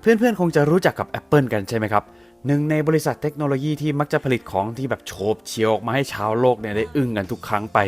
เพื่อนๆ คงจะรู้จักกับ Apple กันใช่ไหมครับ หนึ่งในบริษัทเทคโนโลยีที่มักจะผลิตของที่แบบโฉบเฉียวออกมาให้ชาวโลกเนี่ยได้อึ้งกันทุกครั้งไป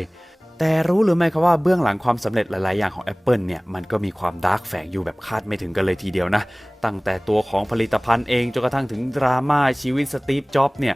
แต่รู้หรือไม่ครับว่าเบื้องหลังความสำเร็จหลายๆ อย่างของ Apple เนี่ยมันก็มีความดาร์กแฝงอยู่แบบคาดไม่ถึงกันเลยทีเดียวนะ ตั้งแต่ตัวของผลิตภัณฑ์เองจนกระทั่งถึงดราม่าชีวิตสตีฟจ็อบส์เนี่ย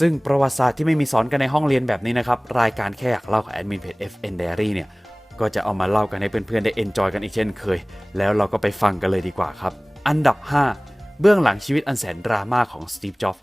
ซึ่งประวัติศาสตร์ที่ไม่มีสอนกันในห้องเรียนแบบนี้นะครับรายการแค่อยากเล่าของแอดมินเพจ FN Diary เนี่ยก็จะเอามาเล่ากันให้เพื่อนๆได้เอนจอยกันอีกเช่นเคย แล้วเราก็ไปฟังกันเลยดีกว่าครับ อันดับ 5 เบื้องหลังชีวิตอันแสนดราม่าของสตีฟ จ็อบส์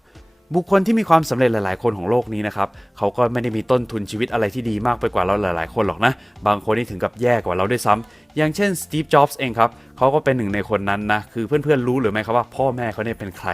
บุคคลที่มีความสำเร็จหลาย ๆ คนของโลกนี้นะครับ เขาก็ไม่ได้มีต้นทุนชีวิตอะไรที่ดีมากไปกว่าเราหลาย ๆ คนหรอกนะ บางคนนี่ถึงกับแย่กว่าเราด้วยซ้ำอย่างเช่นสตีฟ จ็อบส์เองครับ เขาก็เป็นหนึ่งในคนนั้นนะ คือเพื่อน ๆ รู้หรือไม่ครับว่าพ่อแม่เขาเนี่ยเป็นใคร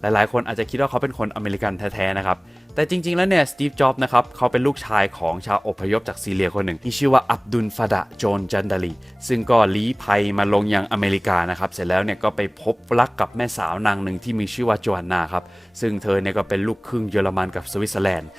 หลาย ๆ คนอาจจะคิดว่าเขาเป็นคนอเมริกันแท้ ๆ นะครับ แต่จริง ๆ แล้วเนี่ยสตีฟ จ็อบส์นะครับ เขาเป็นลูกชายของชาวอพยพจากซีเรียคนหนึ่งที่ชื่อว่าอับดุลฟาดะโจนจันดาลี ซึ่งก็ลี้ภัยมาลงยังอเมริกานะครับ เสร็จแล้วเนี่ยก็ไปพบรักกับแม่สาวนางหนึ่งที่มีชื่อว่าโจฮันนาครับ ซึ่งเธอเนี่ยก็เป็นลูกครึ่งเยอรมันกับสวิตเซอร์แลนด์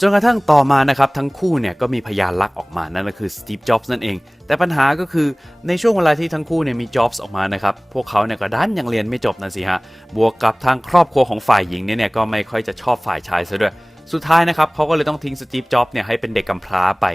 จนกระทั่งต่อมานะครับทั้งคู่เนี่ยก็มีพยานลักษ์ออกมานั่นก็คือสตีฟ จ็อบส์นั่นเอง แต่ปัญหาก็คือในช่วงเวลาที่ทั้งคู่เนี่ยมีจ็อบส์ออกมานะครับ พวกเขาเนี่ยก็ดันยังเรียนไม่จบนะสิฮะ บวกกับทางครอบครัวของฝ่ายหญิงเนี่ยเนี่ยก็ไม่ค่อยจะชอบฝ่ายชายซะด้วย สุดท้ายนะครับเขาก็เลยต้องทิ้งสตีฟ จ็อบส์เนี่ยให้เป็นเด็กกำพร้าไป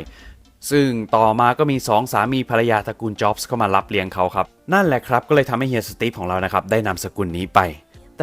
ซึ่งต่อมาก็มี 2 สามีภรรยาตระกูลจ็อบส์เข้ามารับเลี้ยงเขาครับ นั่นแหละครับก็เลยทำให้เฮียสตีฟของเรานะครับได้นามสกุลนี้ไป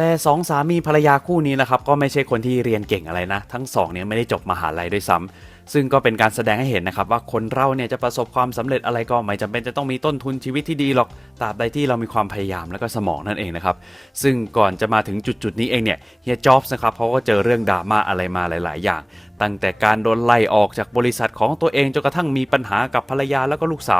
แต่สองสามีภรรยาคู่นี้นะครับก็ไม่ใช่คนที่เรียนเก่งอะไรนะ ทั้งสองเนี่ยไม่ได้จบมหาลัยด้วยซ้ำ ซึ่งก็เป็นการแสดงให้เห็นนะครับว่าคนเราเนี่ยจะประสบความสำเร็จอะไรก็ไม่จำเป็นจะต้องมีต้นทุนชีวิตที่ดีหรอกตราบใดที่เรามีความพยายามและก็สมองนั่นเองนะครับซึ่งก่อนจะมาถึงจุดๆนี้เองเนี่ยเฮียจ็อบส์นะครับเขาก็เจอเรื่องดราม่าอะไรมาหลาย ๆ อย่างตั้งแต่การโดนไล่ออกจากบริษัทของตัวเองจนกระทั่งมีปัญหากับภรรยาแล้วก็ลูกสา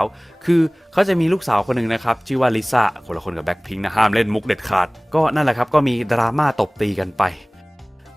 ว คือเขาจะมีลูกสาวคนหนึ่งนะครับ ชื่อว่าลิซ่าคนละคนกับแบ็คพิงนะห้ามเล่นมุกเด็ดขาด ก็นั่นแหละครับ ก็มีดราม่าตบตีกันไป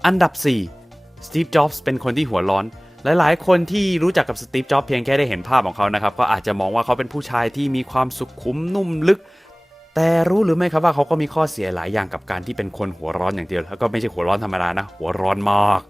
อันดับ 4 สตีฟ จ็อบส์เป็นคนที่หัวร้อน หลายๆ คนที่รู้จักกับสตีฟ จ็อบเพียงแค่ได้เห็นภาพของเขานะครับ ก็อาจจะมองว่าเขาเป็นผู้ชายที่มีความสุขุมนุ่มลึก แต่รู้หรือไม่ครับว่าเขาก็มีข้อเสียหลายอย่างกับการที่เป็นคนหัวร้อนอย่างเดียว แล้วก็ไม่ใช่หัวร้อนธรรมดานะ หัวร้อนมาก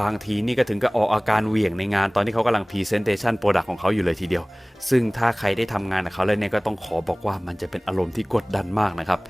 บางทีนี่ก็ถึงกับออกอาการเหวี่ยงในงานตอนที่เขากำลังพรีเซนเตชันโปรดักต์ของเขาอยู่เลยทีเดียว ซึ่งถ้าใครได้ทำงานกับเขาเลยเนี่ยก็ต้องขอบอกว่ามันจะเป็นอารมณ์ที่กดดันมากนะครับ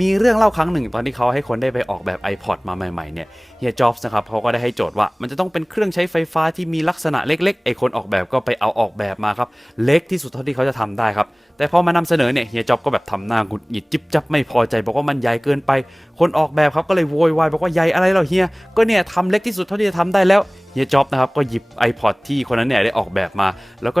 มีเรื่องเล่าครั้งหนึ่งตอนที่เขาให้คนได้ไปออกแบบ iPod มาใหม่ๆเนี่ยเฮียจ็อบส์นะครับเขาก็ได้ให้โจทย์ว่า มันจะต้องเป็นเครื่องใช้ไฟฟ้าที่มีลักษณะเล็กๆไอคนออกแบบก็ไปเอาออกแบบมาครับ เล็กที่สุดเท่าที่เขาจะทำได้ครับ แต่พอมานำเสนอเนี่ยเฮียจ็อบก็แบบทำหน้าหงุดหงิดจิบจับไม่พอใจ บอกว่ามันใหญ่เกินไป คนออกแบบครับก็เลยโวยวายบอกว่าใหญ่อะไรเราเฮียก็เนี่ยทำเล็กที่สุดเท่าที่จะทำได้แล้วเฮียจ็อบนะครับก็หยิบ iPod ที่คนนั้นเนี่ยได้ออกแบบมา แล้วก็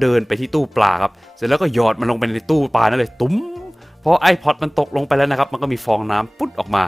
เดินไปที่ตู้ปลาครับเสร็จแล้วก็หยอดมันลงไปในตู้ปลานั่นเลยตุ้ม พอ iPod มันตกลงไปแล้วนะครับ มันก็มีฟองน้ำปุ๊ดออกมา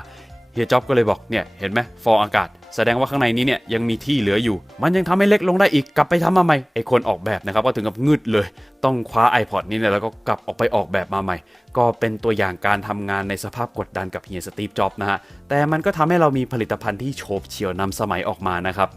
เฮียจ็อบก็เลยบอกเนี่ยเห็นไหมฟองอากาศ แสดงว่าข้างในนี้เนี่ยยังมีที่เหลืออยู่ มันยังทำให้เล็กลงได้อีกกลับไปทำมาใหม่ไอคนออกแบบนะครับก็ถึงกับงึดเลย ต้องคว้า iPod นี้เนี่ยแล้วก็กลับออกไปออกแบบมาใหม่ ก็เป็นตัวอย่างการทำงานในสภาพกดดันกับเฮียสตีฟจ็อบนะฮะแต่มันก็ทำให้เรามีผลิตภัณฑ์ที่โฉบเฉี่ยวนำสมัยออกมานะครับ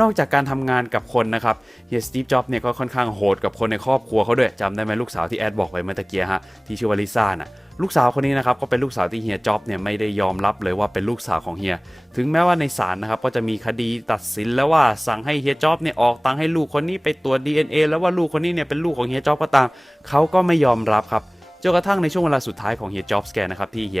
นอกจากการทำงานกับคนนะครับเฮียสตีฟจ็อบเนี่ยก็ค่อนข้างโหดกับคนในครอบครัวเขาด้วยจำได้ไหมลูกสาวที่แอดบอกไปเมื่อตะเกียฮะที่ชื่อว่าลิซ่าน่ะลูกสาวคนนี้นะครับก็เป็นลูกสาวที่เฮียจ็อบเนี่ยไม่ได้ยอมรับเลยว่าเป็นลูกสาวของเฮีย ถึงแม้ว่าในศาลนะครับก็จะมีคดีตัดสินแล้วว่าสั่งให้เฮียจ็อบเนี่ยออกตังให้ลูกคนนี้ไปตรวจ DNA แล้วว่าลูกคนนี้เนี่ยเป็นลูกของเฮียจ็อบก็ตามเขาก็ไม่ยอมรับครับจนกระทั่งในช่วงเวลาสุดท้ายของเฮียจ็อบสแกนะครับที่เฮี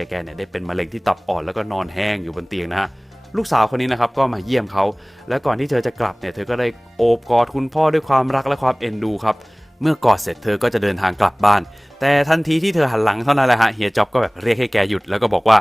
ยแกเนี่ยได้เป็นมะเร็งที่ตับอ่อนแล้วก็นอนแห้งอยู่บนเตียงนะฮะ ลูกสาวคนนี้นะครับก็มาเยี่ยมเขา และก่อนที่เธอจะกลับเนี่ยเธอก็ได้โอบกอดคุณพ่อด้วยความรักและความเอ็นดูครับเมื่อกอดเสร็จเธอก็จะเดินทางกลับบ้าน แต่ทันทีที่เธอหันหลังเท่านั้นแหละฮะเฮียจ็อบก็แบบเรียกให้แกหยุดแล้วก็บอกว่า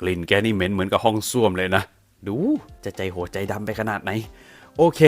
กลิ่นแกนี่เหม็นเหมือนกับห้องส้วมเลยนะ ดูจะใจโหดใจดำไปขนาดไหน โอเค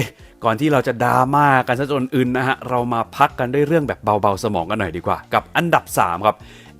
ก่อนที่เราจะดราม่ากันซะจนอื่นนะฮะ เรามาพักกันด้วยเรื่องแบบเบาๆสมองกันหน่อยดีกว่า กับอันดับ 3 ครับ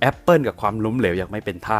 Apple กับความล้มเหลวอย่างไม่เป็นท่า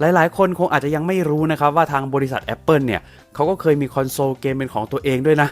หลายๆ คนคงอาจจะยังไม่รู้นะครับว่าทางบริษัท Apple เนี่ยเขาก็เคยมีคอนโซลเกมเป็นของตัวเองด้วยนะ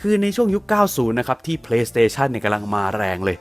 คือในช่วงยุค 90 นะครับ ที่ PlayStation เนี่ยกำลังมาแรงเลย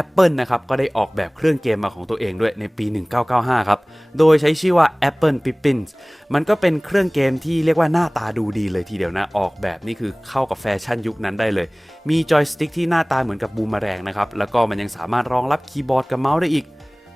Apple นะครับก็ได้ออกแบบเครื่องเกมมาของตัวเองด้วยในปี 1995 ครับ โดยใช้ชื่อว่า Apple Pippins มันก็เป็นเครื่องเกมที่เรียกว่าหน้าตาดูดีเลยทีเดียวนะ ออกแบบนี่คือเข้ากับแฟชั่นยุคนั้นได้เลย มีจอยสติ๊กที่หน้าตาเหมือนกับบูมเมอแรงนะครับ แล้วก็มันยังสามารถรองรับคีย์บอร์ดกับเมาส์ได้อีก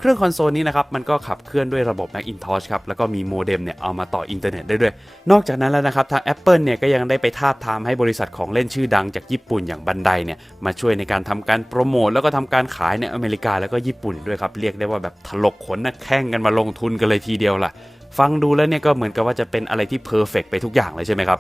เครื่องคอนโซลนี้นะครับมันก็ขับเคลื่อนด้วยระบบ Macintosh ครับแล้วก็มีโมเด็มเนี่ยเอามาต่ออินเทอร์เน็ตได้ด้วย นอกจากนั้นแล้วนะครับทาง Apple เนี่ยก็ยังได้ไปทาบทามให้บริษัทของเล่นชื่อดังจากญี่ปุ่นอย่างบันไดเนี่ยมาช่วยในการทำการโปรโมทแล้วก็ทำการขายในอเมริกาแล้วก็ญี่ปุ่นด้วยครับเรียกได้ว่าแบบถลกขนนักแข่งกันมาลงทุนกันเลยทีเดียวล่ะฟังดูแล้วเนี่ยก็เหมือนกับว่าจะเป็นอะไรที่เพอร์เฟกไปทุกอย่างเลยใช่ไหมครับ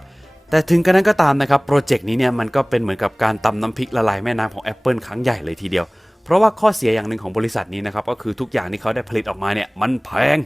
แต่ถึงกระนั้นก็ตามนะครับโปรเจกต์นี้เนี่ยมันก็เป็นเหมือนกับการตำน้ำพริกละลายแม่น้ำของ Apple ครั้งใหญ่เลยทีเดียว เพราะว่าข้อเสียอย่างหนึ่งของบริษัทนี้นะครับก็คือทุกอย่างที่เขาได้ผลิตออกมาเนี่ยมันแพง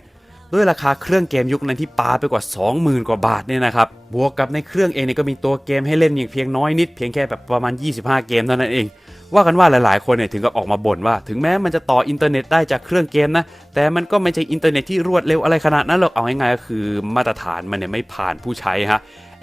ด้วยราคาเครื่องเกมยุคนั้นที่ปาไปกว่า 20,000 กว่าบาทเนี่ยนะครับบวกกับในเครื่องเองเนี่ยก็มีตัวเกมให้เล่นอย่างเพียงน้อยนิดเพียงแค่แบบประมาณ 25 เกมเท่านั้นเอง ว่ากันว่าหลายๆ คนเนี่ยถึงกับออกมาบ่นว่า ถึงแม้มันจะต่ออินเทอร์เน็ตได้จากเครื่องเกมนะแต่มันก็ไม่ใช่อินเทอร์เน็ตที่รวดเร็วอะไรขนาดนั้นหรอกเอาง่ายๆก็คือมาตรฐานมันเนี่ยไม่ผ่านผู้ใช้ฮะ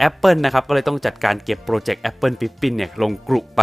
Apple นะครับก็เลยต้องจัดการเก็บโปรเจกต์ Apple ปิปินเนี่ยลงกรุไป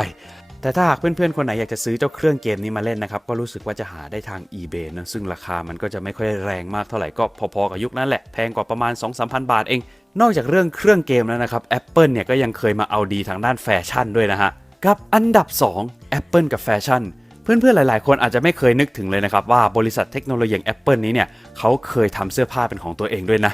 แต่ถ้าหากเพื่อนๆ คนไหนอยากจะซื้อเจ้าเครื่องเกมนี้มาเล่นนะครับ ก็รู้สึกว่าจะหาได้ทาง eBay นะซึ่งราคามันก็จะไม่ค่อยแรงมากเท่าไหร่ก็พอๆกับยุคนั้นแหละ แพงกว่าประมาณ 2-3,000 บาทเอง นอกจากเรื่องเครื่องเกมแล้วนะครับ Apple เนี่ยก็ยังเคยมาเอาดีทางด้านแฟชั่นด้วยนะฮะกับอันดับ 2 Apple กับแฟชั่นเพื่อนๆ หลายๆ คนอาจจะไม่เคยนึกถึงเลยนะครับ ว่าบริษัทเทคโนโลยีอย่าง Apple นี้เนี่ยเขาเคยทำเสื้อผ้าเป็นของตัวเองด้วยนะ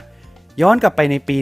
ย้อนกลับไปในปี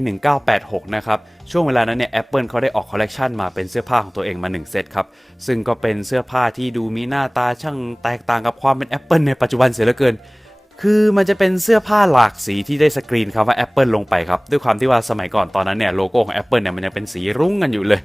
1986 นะครับ ช่วงเวลานั้นเนี่ย Apple เขาได้ออกคอลเลกชันมาเป็นเสื้อผ้าของตัวเองมา 1 เซตครับ ซึ่งก็เป็นเสื้อผ้าที่ดูมีหน้าตาช่างแตกต่างกับความเป็น Apple ในปัจจุบันเสียเหลือเกิน คือมันจะเป็นเสื้อผ้าหลากสีที่ได้สกรีนคำว่า Apple ลงไปครับ ด้วยความที่ว่าสมัยก่อนตอนนั้นเนี่ยโลโก้ของ Apple เนี่ยมันยังเป็นสีรุ้งกันอยู่เลย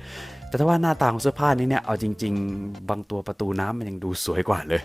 แต่ถ้าว่าหน้าตาของเสื้อผ้านี้เนี่ยเอาจริง ๆ บางตัวประตูน้ำมันยังดูสวยกว่าเลย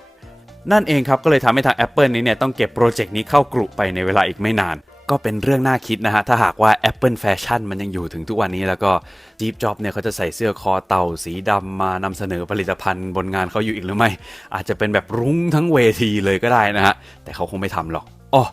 นั่นเองครับก็เลยทำให้ทาง Apple นี้เนี่ยต้องเก็บโปรเจกต์นี้เข้ากรุไปในเวลาอีกไม่นาน ก็เป็นเรื่องน่าคิดนะฮะ ถ้าหากว่า Apple Fashion มันยังอยู่ถึงทุกวันนี้แล้วก็ Steve Jobs เนี่ยเขาจะใส่เสื้อคอเต่าสีดำมานำเสนอผลิตภัณฑ์บนงานเขาอยู่อีกหรือไม่ อาจจะเป็นแบบรุ้งทั้งเวทีเลยก็ได้นะฮะ แต่เขาคงไม่ทำหรอกอ๋อ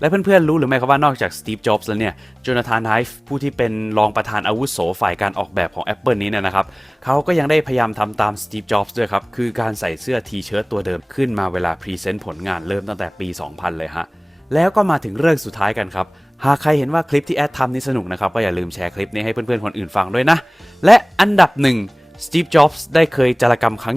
และเพื่อนๆ รู้หรือไม่ครับว่านอกจากสตีฟ จ็อบส์แล้วเนี่ยโจนาธานไฮฟ์ผู้ที่เป็นรองประธานอาวุโสฝ่ายการออกแบบของ Apple นี้เนี่ยนะครับเขาก็ยังได้พยายามทำตามสตีฟ จ็อบส์ด้วยครับ คือการใส่เสื้อทีเชิ้ตตัวเดิมขึ้นมาเวลาพรีเซนต์ผลงานเริ่มตั้งแต่ปี 2000 เลยฮะ แล้วก็มาถึงเรื่องสุดท้ายกันครับ หากใครเห็นว่าคลิปที่แอดทำนี่สนุกนะครับ ก็อย่าลืมแชร์คลิปนี้ให้เพื่อนๆคนอื่นฟังด้วยนะ และอันดับหนึ่งสตีฟจ็อบส์ได้เคยจารกรรมครั้ง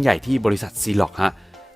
ใหญ่ที่บริษัทซีล็อกฮะ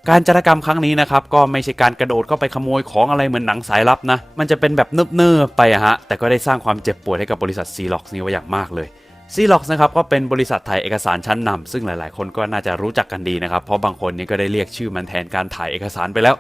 การจารกรรมครั้งนี้นะครับก็ไม่ใช่การกระโดดเข้าไปขโมยของอะไรเหมือนหนังสายลับนะ มันจะเป็นแบบเนิบๆไปอะฮะแต่ก็ได้สร้างความเจ็บปวดให้กับบริษัท c ีล็อกนี้ไว้อย่างมากเลย c ีล็อกนะครับก็เป็นบริษัทถ่ายเอกสารชั้นนำซึ่งหลายๆ คนก็น่าจะรู้จักกันดีนะครับ เพราะบางคนนี่ก็ได้เรียกชื่อมันแทนการถ่ายเอกสารไปแล้ว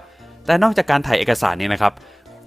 แต่นอกจากการถ่ายเอกสารนี้นะครับ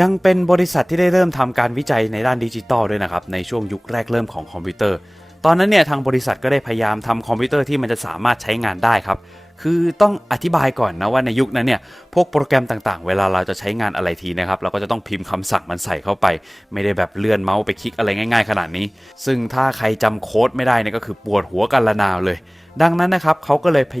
ยังเป็นบริษัทที่ได้เริ่มทำการวิจัยในด้านดิจิตอลด้วยนะครับ ในช่วงยุคแรกเริ่มของคอมพิวเตอร์ ตอนนั้นเนี่ยทางบริษัทก็ได้พยายามทำคอมพิวเตอร์ที่มันจะสามารถใช้งานได้ครับ คือต้องอธิบายก่อนนะว่าในยุคนั้นเนี่ยพวกโปรแกรมต่างๆ เวลาเราจะใช้งานอะไรทีนะครับ เราก็จะต้องพิมพ์คำสั่งมันใส่เข้าไป ไม่ได้แบบเลื่อนเมาส์ไปคลิกอะไรง่ายๆ ขนาดนี้ ซึ่งถ้าใครจำโค้ดไม่ได้เนี่ยก็คือปวดหัวกันละนาวเลยดังนั้นนะครับเขาก็เลยพย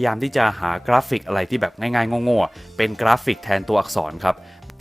ายามที่จะหากราฟิกอะไรที่แบบง่ายๆโง่ๆเป็นกราฟิกแทนตัวอักษรครับ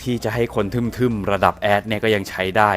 ที่จะให้คนทึมๆระดับแอดเนี่ยก็ยังใช้ได้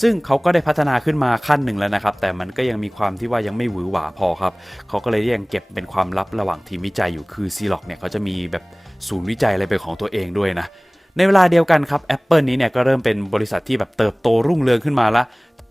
ซึ่งเขาก็ได้พัฒนาขึ้นมาขั้นหนึ่งแล้วนะครับ แต่มันก็ยังมีความที่ว่ายังไม่หวือหวาพอครับ เขาก็เลยยังเก็บเป็นความลับระหว่างทีมวิจัยอยู่คือซีล็อกเนี่ยเขาจะมีแบบศูนย์วิจัยอะไรเป็นของตัวเองด้วยนะในเวลาเดียวกันครับ Apple นี้เนี่ยก็เริ่มเป็นบริษัทที่แบบเติบโตรุ่งเรืองขึ้นมาละ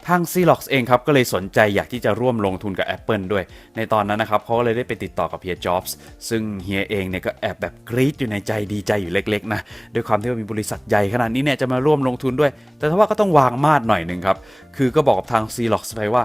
ทาง c ีล็อกเองครับก็เลยสนใจอยากที่จะร่วมลงทุนกับ Apple ด้วย ในตอนนั้นนะครับเขาก็เลยได้ไปติดต่อกับเฮียจ็อบส์ซึ่งเฮียเองเนี่ยก็แอบแบบกรี๊ดอยู่ในใจดีใจอยู่เล็กๆนะด้วยความที่ว่ามีบริษัทใหญ่ขนาดนี้เนี่ยจะมาร่วมลงทุนด้วย แต่ถ้าว่าก็ต้องวางมาดหน่อยหนึ่งครับ คือก็บอกกับทาง c ีล็อกไปว่า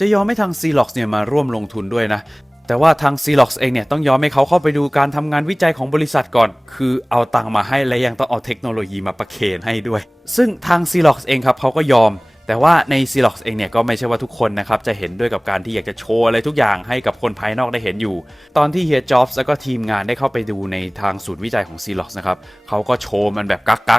จะยอมให้ทาง c ีล็อกเนี่ยมาร่วมลงทุนด้วยนะแต่ว่าทาง c ีล็อกเองเนี่ยต้องยอมให้เขาเข้าไปดูการทำงานวิจัยของบริษัทก่อน คือเอาตังค์มาให้และยังต้องเอาเทคโนโลยีมาประเคนให้ด้วย ซึ่งทาง c ีล็อกเองครับเขาก็ยอม แต่ว่าใน c ีล็อกเองเนี่ยก็ไม่ใช่ว่าทุกคนนะครับจะเห็นด้วยกับการที่อยากจะโชว์อะไรทุกอย่างให้กับคนภายนอกได้เห็นอยู่ ตอนที่เฮียจ็อบส์แล้วก็ทีมงานได้เข้าไปดูในทางศูนย์วิจัยของ c ีล็อกนะครับเขาก็โชว์มันแบบกักกั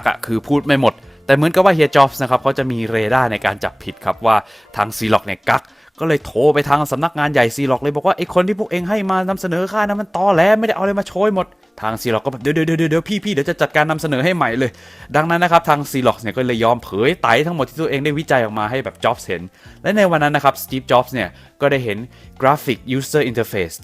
กอะคือพูดไม่หมด แต่เหมือนกับว่าเฮียจ็อบส์นะครับเขาจะมีเรดาร์ในการจับผิดครับว่าทาง c ีล็อกเนี่ยกักก็เลยโทรไปทางสำนักงานใหญ่ซีล็อกเลยบอกว่าไอ้คนที่พวกเองให้มานำเสนอค่านะมันตอแหลไม่ได้เอาอะไรมาโชยหมด ทางซีล็อกก็แบบเดี๋ยวเดี๋ยวเดี๋ยวพี่พี่เดี๋ยวจะจัดการนำเสนอให้ใหม่เลย ดังนั้นนะครับทางซีล็อกเนี่ยก็เลยยอมเผยไตทั้งหมดที่ตัวเองได้วิจัยออกมาให้แบบจ็อบส์เห็น และในวันนั้นนะครับสตีฟจ็อบส์เนี่ยก็ได้เห็นกราฟิก user interface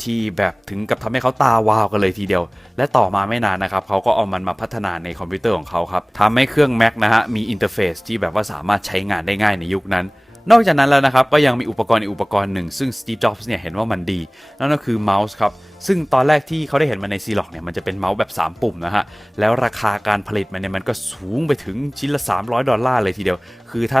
ที่แบบถึงกับทำให้เขาตาวาวกันเลยทีเดียว และต่อมาไม่นานนะครับเขาก็เอามันมาพัฒนาในคอมพิวเตอร์ของเขาครับทำให้เครื่อง Mac นะฮะมีอินเทอร์เฟซที่แบบว่าสามารถใช้งานได้ง่ายในยุคนั้น นอกจากนั้นแล้วนะครับก็ยังมีอุปกรณ์อีกอุปกรณ์หนึ่ง ซึ่ง Steve Jobs เนี่ยเห็นว่ามันดี นั่นก็คือเมาส์ครับ ซึ่งตอนแรกที่เขาได้เห็นมันในซีล็อกเนี่ยมันจะเป็นเมาส์แบบ 3 ปุ่มนะฮะ แล้วราคาการผลิตมันเนี่ยมันก็สูงไปถึงชิ้นละ 300 ดอลลาร์เลยทีเดียว คือถ้า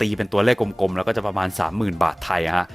ตีเป็นตัวเลขกลมๆ แล้วก็จะประมาณ 30,000 บาทไทยอะฮะ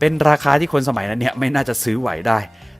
เป็นราคาที่คนสมัยนั้นเนี่ยไม่น่าจะซื้อไหวได้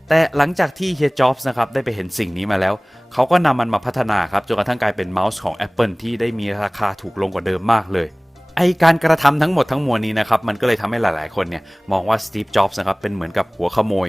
แต่หลังจากที่เฮียจ็อบส์นะครับได้ไปเห็นสิ่งนี้มาแล้ว เขาก็นำมันมาพัฒนาครับจนกระทั่งกลายเป็นเมาส์ของ Apple ที่ได้มีราคาถูกลงกว่าเดิมมากเลย ไอการกระทำทั้งหมดทั้งมวลนี้นะครับ มันก็เลยทำให้หลาย ๆ คนเนี่ย มองว่าสตีฟ จ็อบส์นะครับ เป็นเหมือนกับหัวขโมย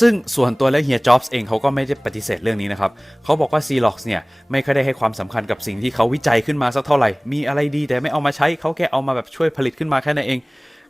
ซึ่งส่วนตัวแล้วเฮียจ็อบส์เองเขาก็ไม่ได้ปฏิเสธเรื่องนี้นะครับ เขาบอกว่าซีล็อกเนี่ย ไม่ค่อยได้ให้ความสำคัญกับสิ่งที่เขาวิจัยขึ้นมาสักเท่าไหร่ มีอะไรดีแต่ไม่เอามาใช้เขาแค่เอามาแบบช่วยผลิตขึ้นมาแค่นั้นเอง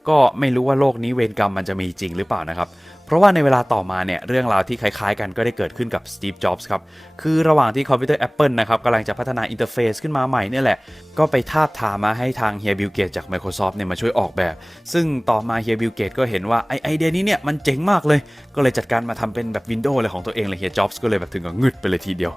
ก็ไม่รู้ว่าโลกนี้เวรกรรมมันจะมีจริงหรือเปล่านะครับ เพราะว่าในเวลาต่อมาเนี่ยเรื่องราวที่คล้ายๆกันก็ได้เกิดขึ้นกับสตีฟ จ็อบส์ครับ คือระหว่างที่คอมพิวเตอร์ Apple นะครับกำลังจะพัฒนาอินเทอร์เฟซขึ้นมาใหม่เนี่ยแหละ ก็ไปทาบทามมาให้ทางเฮียบิลเกตจาก Microsoft เนี่ยมาช่วยออกแบบ ซึ่งต่อมาเฮียบิลเกตก็เห็นว่าไอไอเดียนี้เนี่ยมันเจ๋งมากเลย ก็เลยจัดการมาทำเป็นแบบวินโดว์เลยของตัวเองเลยเฮียจ็อบส์ก็เลยแบบถึงกับงึดไปเลยทีเดียว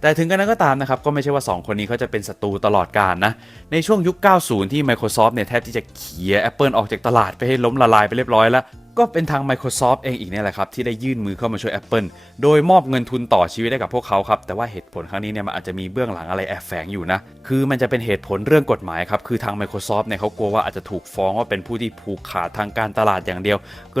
แต่ถึงกันนั้นก็ตามนะครับ ก็ไม่ใช่ว่า 2 คนนี้เขาจะเป็นศัตรูตลอดกาลนะ ในช่วงยุค 90 ที่ Microsoft เนี่ยแทบที่จะเขี่ย Apple ออกจากตลาดไปให้ล้มละลายไปเรียบร้อยแล้ว ก็เป็นทาง Microsoft เองอีกเนี่ยแหละครับที่ได้ยื่นมือเข้ามาช่วย Apple โดยมอบเงินทุนต่อชีวิตให้กับพวกเขาครับแต่ว่าเหตุผลครั้งนี้เนี่ยมันอาจจะมีเบื้องหลังอะไรแอบแฝงอยู่นะ คือมันจะเป็นเหตุผลเรื่องกฎหมายครับคือทาง Microsoft เนี่ยเขากลัวว่าอาจจะถูกฟ้องว่าเป็นผู้ที่ผูกขาดทางการตลาดอย่างเดียว ก็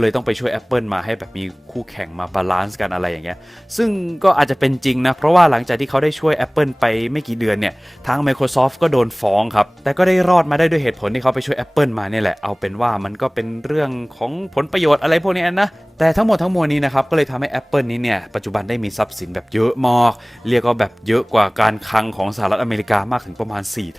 เลยต้องไปช่วย Apple มาให้แบบมีคู่แข่งมาบาลานซ์กันอะไรอย่างเงี้ยซึ่งก็อาจจะเป็นจริงนะเพราะว่าหลังจากที่เขาได้ช่วย Apple ไปไม่กี่เดือนเนี่ยทาง Microsoft ก็โดนฟ้องครับแต่ก็ได้รอดมาได้ด้วยเหตุผลที่เขาไปช่วย Apple มาเนี่ยแหละเอาเป็นว่ามันก็เป็นเรื่องของผลประโยชน์อะไรพวกนี้นะ แต่ทั้งหมดทั้งมวลนี้นะครับ ก็เลยทำให้ Apple นี้เนี่ย ปัจจุบันได้มีทรัพย์สินแบบเยอะมาก เรียกว่าแบบเยอะกว่าการคลังของสหรัฐอเมริกามากถึงประมาณ 4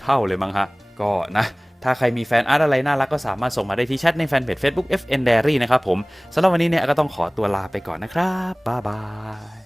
เท่าเลยมั้งฮะ ก็นะถ้าใครมีแฟนอาร์ตอะไรน่ารักก็สามารถส่งมาได้ที่แชทในแฟนเพจ Facebook FN Diary นะครับผมสำหรับวันนี้เนี่ยก็ต้องขอตัวลาไปก่อนนะครับบ๊ายบาย